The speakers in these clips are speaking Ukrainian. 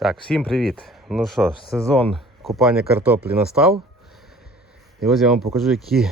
Так, всім привіт. Ну що, сезон купання картоплі настав. І ось я вам покажу, які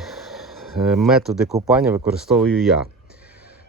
е, методи купання використовую я.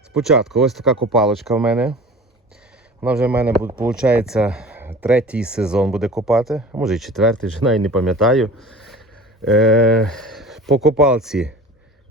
Спочатку ось така копалочка в мене. Вона вже в мене виходить третій сезон буде копати, а може і четвертий, вже навіть не пам'ятаю. Е, по копалці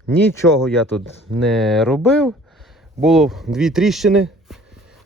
нічого я тут не робив. Було дві тріщини.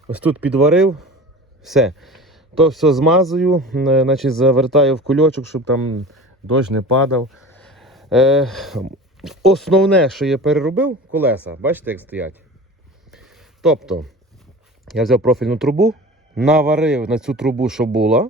Ось тут підварив. Все. То все змазую, е, значить завертаю в кульочок, щоб там дощ не падав. Е, основне, що я переробив, колеса, бачите, як стоять. Тобто, я взяв профільну трубу, наварив на цю трубу, що була,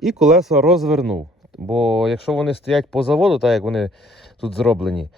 і колеса розвернув. Бо якщо вони стоять по заводу, так як вони тут зроблені,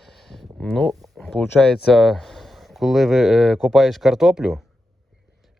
ну, виходить, коли ви е, копаєш картоплю,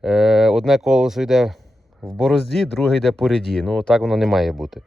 е, одне колесо йде в борозді, друге йде по ряді. Ну так воно не має бути.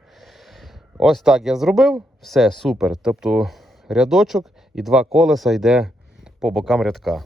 Ось так я зробив, все супер. Тобто рядочок і два колеса йде по бокам рядка.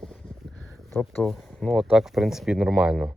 Тобто, ну отак, в принципі, нормально.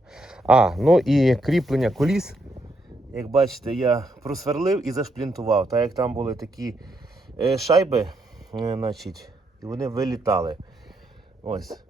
А, ну і кріплення коліс. Як бачите, я просверлив і зашплінтував. Так як там були такі е, шайби, е, значить, і вони вилітали. Ось.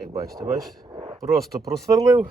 Як бачите, бачите? Просто просверлив,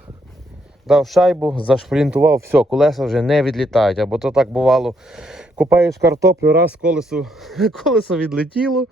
дав шайбу, зашпринтував, все, колеса вже не відлітають. Або то так бувало. Купаєш картоплю, раз колесо, колесо відлетіло,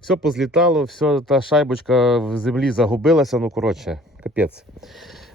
все позлітало, все, та шайбочка в землі загубилася, ну коротше, капець.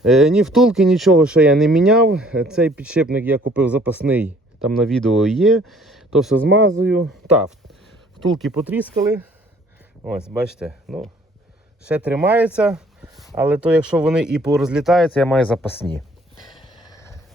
Е, ні втулки, нічого ще я не міняв. Цей підшипник я купив запасний, там на відео є. То все змазую. Так, втулки потріскали. Ось, бачите, ну, ще тримаються. Але то, якщо вони і порозлітаються, я маю запасні.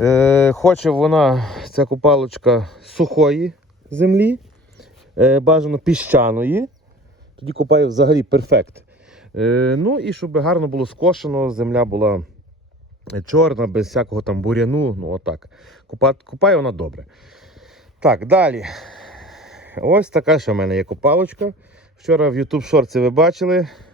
Е, хоче вона, ця купалочка сухої землі, е, бажано піщаної. Тоді купаю взагалі перфект. Е, ну і щоб гарно було скошено, земля була чорна, без всякого там буряну. Ну, отак. Купа, купає вона добре. Так, далі. Ось така ще в мене є купалочка. Вчора в YouTube шорці ви бачили.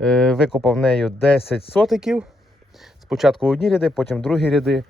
Е, Викопав нею 10 сотиків. Спочатку одні ряди, потім другі ряди.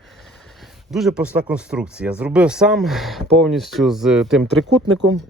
Дуже проста конструкція. Зробив сам повністю з тим трикутником.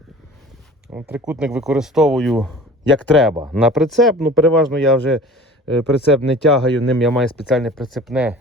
Трикутник використовую як треба на прицеп. Ну, переважно я вже е, прицеп не тягаю, ним я маю спеціальне прицепне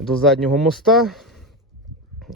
до заднього моста.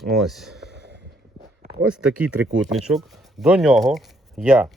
Ось. Ось такий трикутничок. До нього я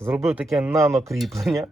зробив таке нанокріплення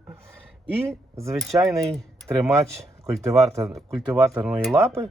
і звичайний тримач культиватор, культиваторної лапи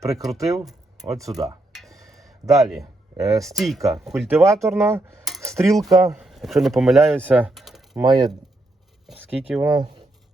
прикрутив от сюди. Далі е, стійка культиваторна, стрілка, якщо не помиляюся, має скільки вона?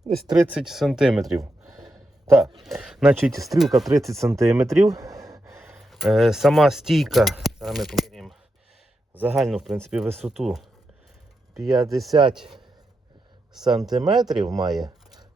Десь 30 сантиметрів. Так, значить, стрілка 30 сантиметрів. Е, сама стійка, зараз ми поміряємо загальну, в принципі, висоту 50 сантиметрів має.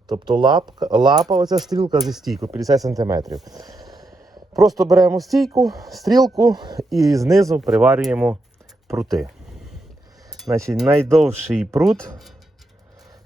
Тобто лапка, лапа, оця стрілка зі стійкою 50 сантиметрів. Просто беремо стійку, стрілку і знизу приварюємо прути. Значить, найдовший прут.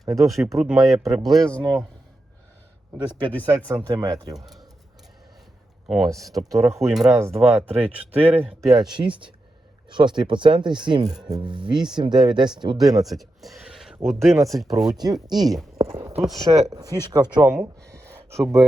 Найдовший прут має приблизно десь 50 сантиметрів. Ось, тобто рахуємо раз, два, три, чотири, п'ять, шість. Шостий по центрі, 7, 8, 9, 10, 11. 11 прутів. І тут ще фішка в чому, щоб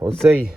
оцей,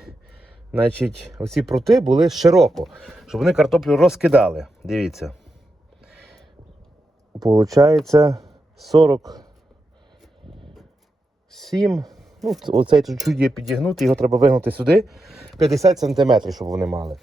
значить, оці прути були широко, щоб вони картоплю розкидали. Дивіться. Получається 47. Ну, оцей чуть є підігнути, його треба вигнути сюди. 50 см, щоб вони мали.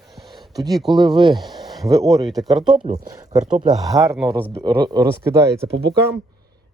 Тоді, коли ви виорюєте картоплю, картопля гарно розкидається по бокам,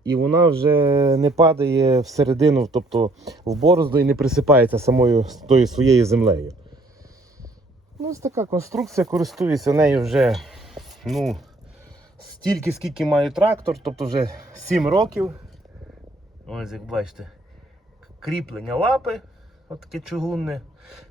і вона вже не падає всередину, тобто в борозду і не присипається самою тою своєю землею. Ну, ось така конструкція, користуюся нею вже ну, стільки, скільки маю трактор, тобто вже 7 років. Ось як бачите, кріплення лапи, отаке чугунне.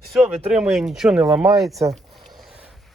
Все витримує, нічого не ламається.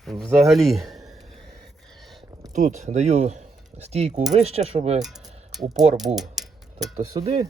Взагалі тут даю стійку вище, щоб упор був тобто сюди.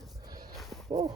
Ну,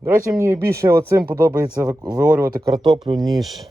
До речі, мені більше оцим подобається ви- виорювати картоплю, ніж,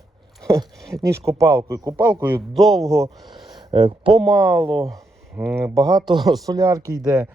ніж копалкою. Копалкою довго, е, помало, багато солярки йде.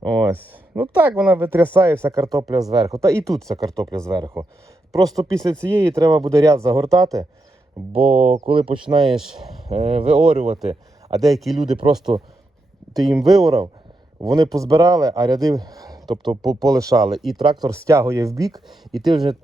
Ось. Ну так вона витрясає вся картопля зверху. Та і тут вся картопля зверху. Просто після цієї треба буде ряд загортати, бо коли починаєш е, виорювати, а деякі люди просто ти їм виорав, вони позбирали, а ряди тобто, полишали. І трактор стягує в бік, і ти вже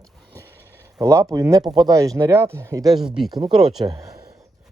лапою не попадаєш на ряд, йдеш в бік. Ну, коротше,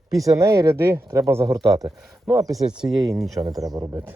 після неї ряди треба загортати. Ну, а після цієї нічого не треба робити.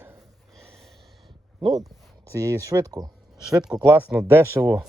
Ну, цієї швидко. Швидко, класно, дешево.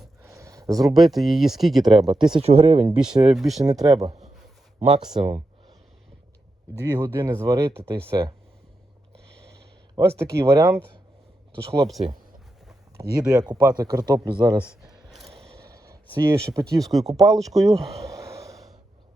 Зробити її скільки треба? Тисячу гривень, більше, більше не треба. Максимум. Дві години зварити та й все. Ось такий варіант. Тож, хлопці, їду я купати картоплю зараз цією шепетівською купалочкою.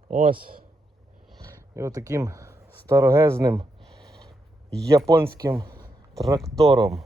Ось. І отаким старогезним японським трактором.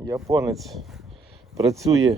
Японець працює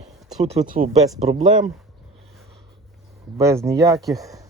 без проблем, без ніяких.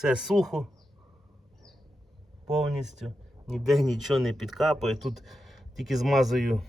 Все сухо повністю, ніде нічого не підкапує. Тут тільки змазую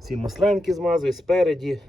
ці масленки змазую спереді,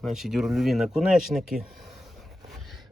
значить рульові наконечники.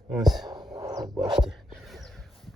Ось, бачите.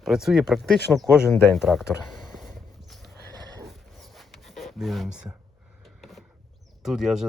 Працює практично кожен день трактор. Дивимося. Тут я вже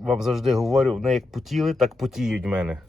вам завжди говорю, вони як потіли, так потіють в мене.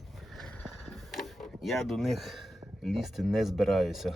Я до них лізти не збираюся.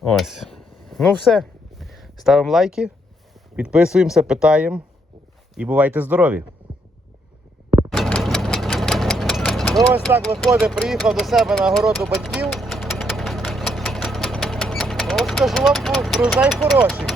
Ось. Ну все. Ставимо лайки, підписуємося, питаємо і бувайте здорові. Ну ось так виходить, приїхав до себе на городу батьків. Ну, скажу вам, врожай хороший.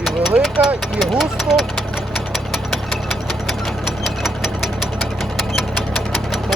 І велика, і густо.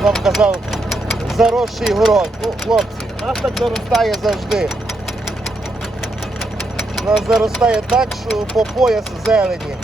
Вам казав, заросший город. Ну, хлопці, нас так заростає завжди. Нас заростає так, що по пояс зелені.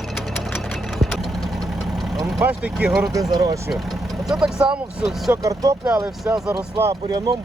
Бачите, які городи заросші. Оце так само все, все картопля, але вся заросла буряном.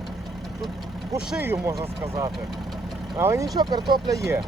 Тут по шию, можна сказати. Але нічого, картопля є.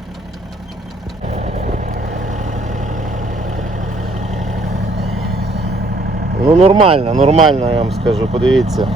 Ну нормально, нормально, я вам скажу, подивіться.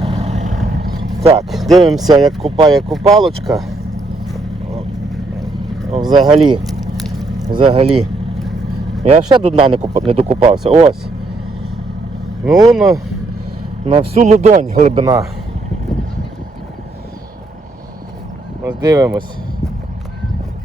Так, дивимося, як купає купалочка. Взагалі. Взагалі. Я ще до дна не, не докупався. Ось. Ну, на, на всю ладонь глибина. Ось дивимось.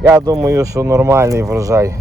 Я думаю, що нормальний врожай.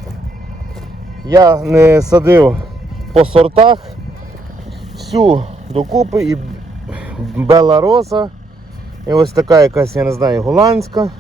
Я не садив по сортах всю докупи і Бела Роза. І ось така якась, я не знаю, голландська.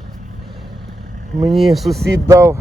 Мені сусід дав.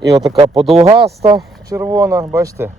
І отака подовгаста червона, бачите?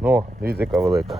Ну, дивіться, яка велика.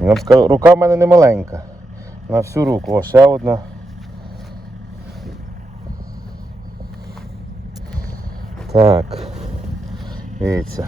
Я вам скажу, рука в мене не маленька. На всю руку, О, ще одна. Так. Дивіться.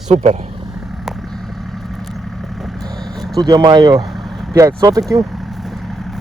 Супер. Тут я маю 5 сотиків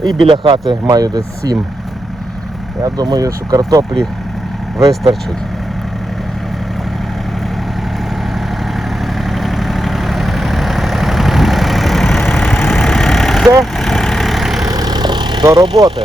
і біля хати маю десь 7. Я думаю, що картоплі вистачить. Все. До роботи.